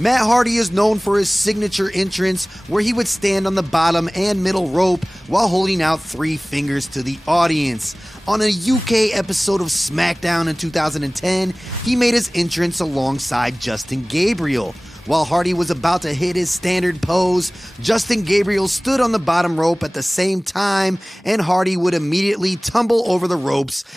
Matt Hardy is known for his signature entrance where he would stand on the bottom and middle rope while holding out three fingers to the audience. On a UK episode of SmackDown in 2010, he made his entrance alongside Justin Gabriel. While Hardy was about to hit his standard pose, Justin Gabriel stood on the bottom rope at the same time, and Hardy would immediately tumble over the ropes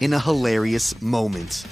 in a hilarious moment.